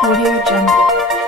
Audio Jungle.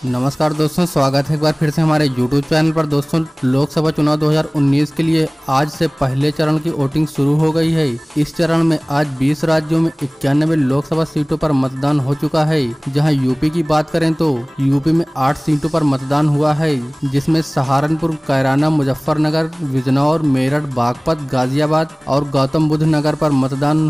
नमस्कार दोस्तों, स्वागत है एक बार फिर से हमारे YouTube चैनल पर। दोस्तों, लोकसभा चुनाव 2019 के लिए आज से पहले चरण की वोटिंग शुरू हो गई है। इस चरण में आज 20 राज्यों में इक्यानवे लोकसभा सीटों पर मतदान हो चुका है। जहाँ यूपी की बात करें तो यूपी में आठ सीटों पर मतदान हुआ है, जिसमें सहारनपुर, कैराना, मुजफ्फरनगर, बिजनौर, मेरठ, बागपत, गाजियाबाद और गौतम बुद्ध नगर पर मतदान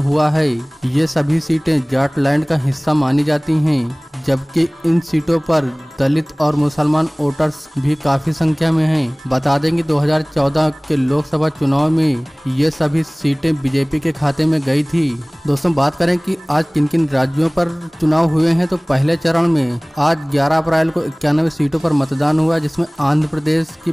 हुआ है। ये सभी सीटें जाटलैंड का हिस्सा मानी जाती है, जबकि इन सीटों पर दलित और मुसलमान वोटर्स भी काफ़ी संख्या में हैं। बता दें कि 2014 के लोकसभा चुनाव में ये सभी सीटें बीजेपी के खाते में गई थी। दोस्तों, बात करें कि आज किन किन राज्यों पर चुनाव हुए हैं तो पहले चरण में आज 11 अप्रैल को इक्यानवे सीटों पर मतदान हुआ, जिसमें आंध्र प्रदेश की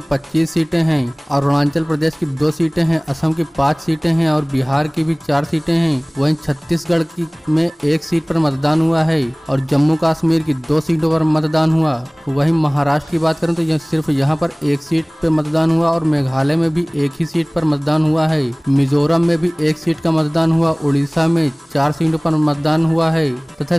25 सीटें हैं अरुणाचल प्रदेश की दो सीटें हैं, असम की पाँच सीटें हैं और बिहार की भी चार सीटें हैं। वहीं छत्तीसगढ़ की में एक सीट पर मतदान हुआ है और जम्मू कश्मीर की दो सीटों पर मतदान हुआ। वहीं महाराष्ट्र की बात करें तो यह सिर्फ़ यहाँ पर एक सीट पर मतदान हुआ और मेघालय में भी एक ही सीट पर मतदान हुआ है। मिजोरम में भी एक सीट का मतदान हुआ। उड़ीसा में चार सीटों पर मतदान हुआ है। तथा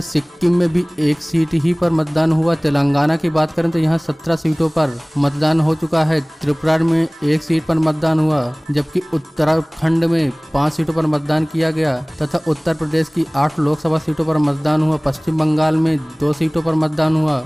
सिक्किम में भी एक सीट ही पर मतदान हुआ। तेलंगाना की बात करें तो यहाँ सत्रह सीटों पर मतदान हो चुका है। त्रिपुरा में एक सीट पर मतदान हुआ, जबकि उत्तराखंड में पाँच सीटों पर मतदान किया गया। तथा उत्तर प्रदेश की आठ लोकसभा सीटों पर मतदान हुआ। पश्चिम बंगाल में दो सीटों पर मतदान हुआ।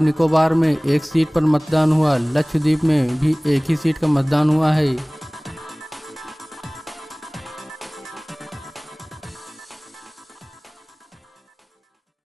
निकोबार में एक सीट पर मतदान हुआ। लक्षद्वीप में भी एक ही सीट का मतदान हुआ है।